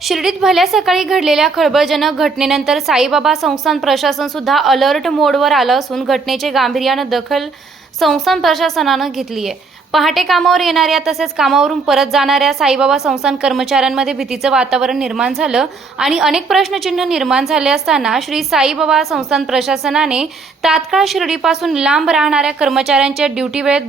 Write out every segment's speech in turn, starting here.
शिर्डीत भल्या सकाळी घडलेल्या खळबळजनक घटनेनंतर साईबाबा संस्थान प्रशासन सुद्धा अलर्ट मोडवर आलं असून घटनेचे गांभीर्यानं दखल संस्थान प्रशासनानं घेतली आहे. पहाटे कामावर येणाऱ्या तसेच कामावरून परत जाणाऱ्या साईबाबा संस्थान कर्मचाऱ्यांमध्ये भीतीचं वातावरण निर्माण झालं आणि अनेक प्रश्नचिन्ह निर्माण झाले असताना श्री साईबाबा संस्थान प्रशासनाने तात्काळ शिर्डीपासून लांब राहणाऱ्या कर्मचाऱ्यांच्या ड्युटी वेळेत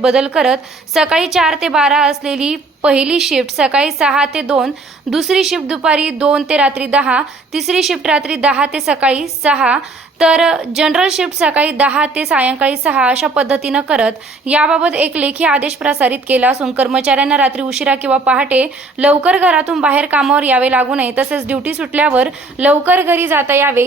बदल करत सकाळी चार ते बारा असलेली पहिली शिफ्ट सकाळी सहा ते दोन दुसरी शिफ्ट दुपारी दोन ते रात्री दहा तिसरी शिफ्ट रात्री दहा ते सकाळी सहा तर जनरल शिफ्ट सकाळी दहा ते सायंकाळी सहा अशा पद्धतीनं करत याबाबत एक लेखी आदेश प्रसारित केला असून कर्मचाऱ्यांना रात्री उशिरा किंवा पहाटे लवकर घरातून बाहेर कामावर यावे लागू नये तसेच ड्युटी सुटल्यावर लवकर घरी जाता यावे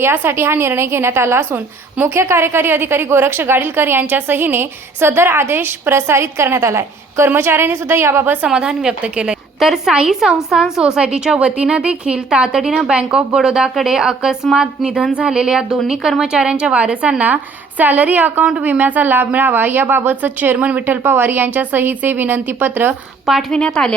यासाठी हा निर्णय घेण्यात आला असून मुख्य कार्यकारी अधिकारी गोरक्ष गाडीलकर यांच्या सहीने सदर आदेश प्रसारित करण्यात आलाय. कर्मचाऱ्यांनी सुद्धा याबाबत समाधान व्यक्त केलं तर साई संस्थान सोसायटीच्या वतीनं देखील तातडीनं बँक ऑफ बडोदाकडे अकस्मात निधन झालेल्या दोन्ही कर्मचाऱ्यांच्या वारसांना सॅलरी अकाउंट विम्याचा लाभ मिळावा याबाबतचं चेअरमन विठ्ठल पवार यांच्या सहीचे विनंतीपत्र पाठविण्यात आले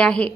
आहे.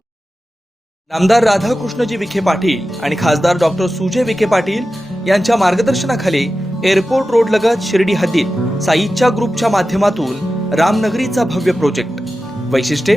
नामदार राधाकृष्णजी विखे पाटील आणि खासदार डॉक्टर सुजय विखे पाटील यांच्या मार्गदर्शनाखाली एअरपोर्ट रोड लगत शिर्डी हद्दीत साईच्या ग्रुपच्या माध्यमातून रामनगरीचा भव्य प्रोजेक्ट. वैशिष्ट्ये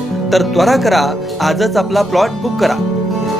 तर त्वरा करा. आजच आपला प्लॉट बुक करा.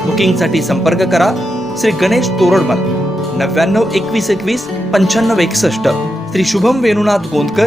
बुकिंगसाठी संपर्क करा. श्री गणेश तोरडमल नव्याण्णव एकवीस एकवीस पंच्याण्णव एकसष्ट. श्री शुभम वेणुनाथ गोंदकर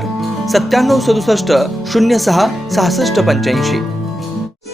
सत्त्याण्णव सदुसष्ट शून्य सहा सहासष्ट पंच्याऐंशी.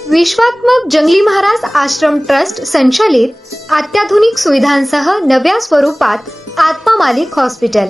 विश्वात्मक जंगली महाराज आश्रम ट्रस्ट संचालित अत्याधुनिक सुविधांसह नव्या स्वरूपात आत्मा मालिक हॉस्पिटल.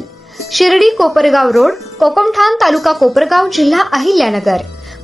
शिर्डी कोपरगाव रोड कोकमठाण तालुका कोपरगाव जिल्हा अहिल्यानगर.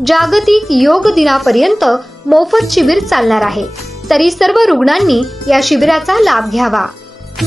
जागतिक योग दिनापर्यंत मोफत शिबिर चालणार आहे. तरी सर्व रुग्णांनी या शिबिराचा लाभ घ्यावा.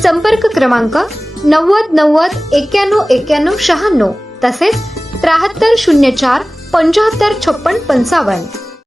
संपर्क क्रमांक नव्वद नव्वद एक्क्याण्णव एक्क्याण्णव शहाण्णव तसेच त्र्याहत्तर शून्य चार पंच्याहत्तर छप्पन पंचावन्न.